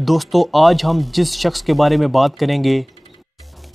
दोस्तों, आज हम जिस शख्स के बारे में बात करेंगे,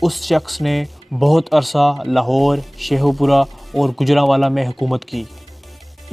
उस शख्स ने बहुत अरसा लाहौर शेखुपुरा और गुजरावाला में हुकूमत की।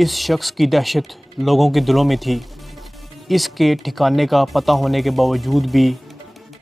इस शख्स की दहशत लोगों के दिलों में थी। इसके ठिकाने का पता होने के बावजूद भी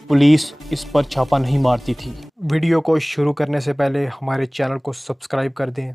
पुलिस इस पर छापा नहीं मारती थी। वीडियो को शुरू करने से पहले हमारे चैनल को सब्सक्राइब कर दें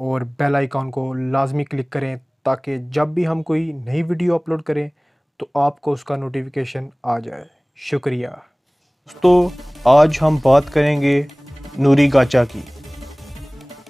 और बेल आइकॉन को लाजमी क्लिक करें ताकि जब भी हम कोई नई वीडियो अपलोड करें तो आपको उसका नोटिफिकेशन आ जाए। शुक्रिया। दोस्तों आज हम बात करेंगे नूरी गाचा की।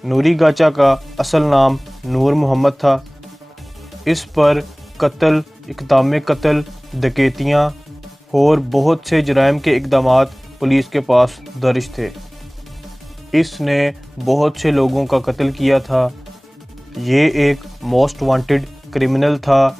नूरी गाचा का असल नाम नूर मोहम्मद था। इस पर कत्ल इकदाम कत्ल डकैतियाँ और बहुत से जराइम के इकदाम पुलिस के पास दर्ज थे। इसने बहुत से लोगों का कत्ल किया था। ये एक मोस्ट वांटेड क्रिमिनल था,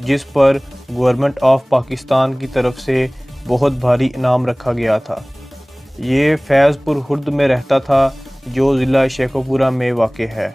जिस पर गवर्नमेंट ऑफ़ पाकिस्तान की तरफ़ से बहुत भारी इनाम रखा गया था। ये फैज़पुर हुर्द में रहता था, जो ज़िला शेखोपुरा में वाक़ है।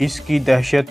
इसकी दहशत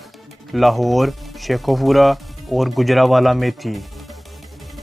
लाहौर, शेखोपुरा और गुजरावाला में थी।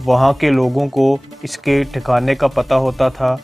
वहाँ के लोगों को इसके ठिकाने का पता होता था,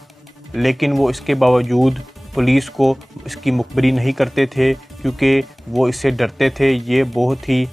लेकिन वो इसके बावजूद पुलिस को इसकी मुखबरी नहीं करते थे, क्योंकि वो इससे डरते थे। ये बहुत ही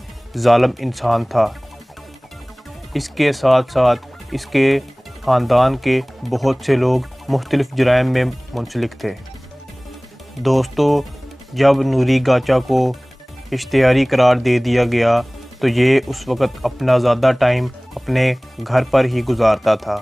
ालम इंसान था। इसके साथ साथ इसके ख़ानदान के बहुत से लोग मुख्तलिफ़ जराइम में मुंसलिक थे। दोस्तों, जब नूरी गाचा को इश्तारी करार दे दिया गया तो ये उस वक़्त अपना ज़्यादा टाइम अपने घर पर ही गुजारता था।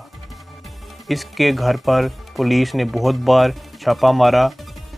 इसके घर पर पुलिस ने बहुत बार छापा मारा।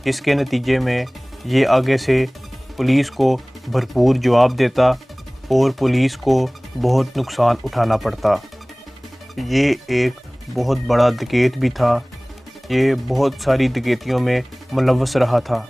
इसके नतीजे में ये आगे से पुलिस को भरपूर जवाब देता और पुलिस को बहुत नुकसान उठाना पड़ता। ये एक बहुत बड़ा डकैत भी था। ये बहुत सारी डकैतियों में मुलवस रहा था।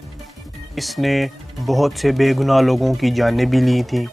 इसने बहुत से बेगुनाह लोगों की जानें भी ली थी।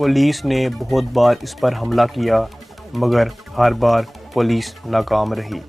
पुलिस ने बहुत बार इस पर हमला किया, मगर हर बार पुलिस नाकाम रही।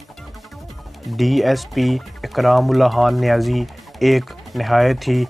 डीएसपी इकरामुल्ला खान न्याजी एक नहायत ही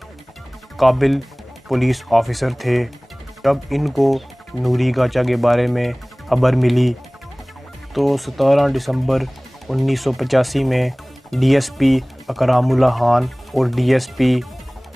काबिल पुलिस ऑफिसर थे। जब इनको नूरी गाचा के बारे में खबर मिली तो 17 दिसंबर 1985 में डीएसपी अकरामुल्ला खान और डीएसपी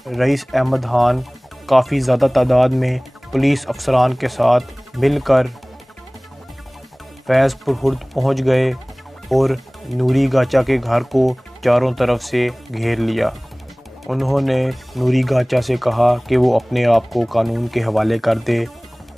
रईस अहमद खान काफ़ी ज़्यादा तादाद में पुलिस अफसरान के साथ मिलकर फैज़पुर हुर्द पहुँच गए और नूरी गाचा के घर को चारों तरफ़ से घेर लिया। उन्होंने नूरी गाचा से कहा कि वो अपने आप को कानून के हवाले कर दे,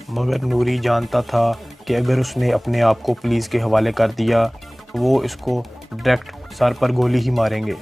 मगर नूरी जानता था कि अगर उसने अपने आप को पुलिस के हवाले कर दिया तो वो इसको डायरेक्ट सर पर गोली ही मारेंगे।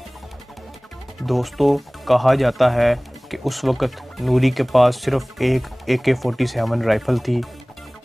दोस्तों, कहा जाता है कि उस वक़्त नूरी के पास सिर्फ़ एक ए के फोर्टी सेवन राइफ़ल थी।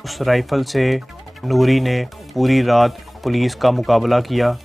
उस राइफ़ल से नूरी ने पूरी रात पुलिस का मुकाबला किया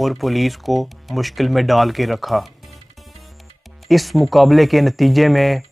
और पुलिस को मुश्किल में डाल के रखा। इस मुकाबले के नतीजे में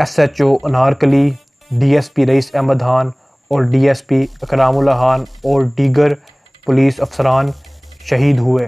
एसएचओ अनारकली, डीएसपी रईस अहमद खान और डी डीएसपी अकरामुल्ला खान और दीगर पुलिस अफसरान शहीद हुए।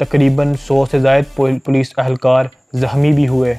तकरीबन सौ से जायद पुलिस अहलकार ज़ख्मी भी हुए।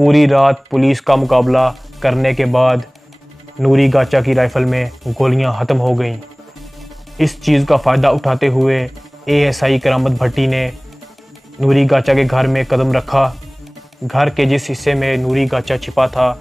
पूरी रात पुलिस का मुकाबला करने के बाद नूरी गाचा की राइफ़ल में गोलियाँ ख़त्म हो गईं। इस चीज़ का फ़ायदा उठाते हुए एएसआई करामत भट्टी ने नूरी गाचा के घर में कदम रखा। घर के जिस हिस्से में नूरी गाचा छिपा था,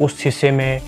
उस हिस्से में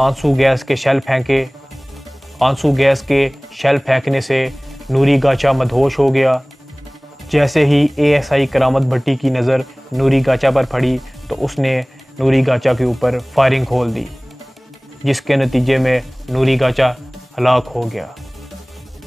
आँसू गैस के शेल फेंके। आँसू गैस के शैल फेंकने से नूरी गाचा मदहोश हो गया। जैसे ही एएसआई करामत भट्टी की नज़र नूरी गाचा पर पड़ी तो उसने नूरी गाचा के ऊपर फायरिंग खोल दी, जिसके नतीजे में नूरी गाचा हलाक हो गया।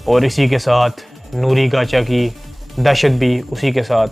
और इसी के साथ नूरी गाचा की दहशत भी उसी के साथ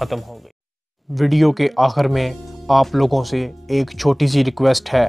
ख़त्म हो गई। वीडियो के आखिर में आप लोगों से एक छोटी सी रिक्वेस्ट है।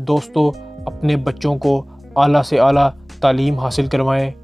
दोस्तों, अपने बच्चों को आला से आला तालीम हासिल करवाएँ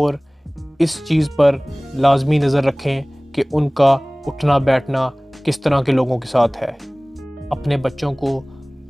और इस चीज़ पर लाजमी नज़र रखें कि उनका उठना, बैठना किस तरह के लोगों के साथ है? अपने बच्चों को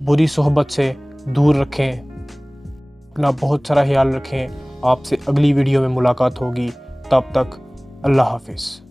बुरी सोहबत से दूर रखें। अपना बहुत सारा ख्याल रखें। आपसे अगली वीडियो में मुलाकात होगी। तब तक अल्लाह हाफिज़।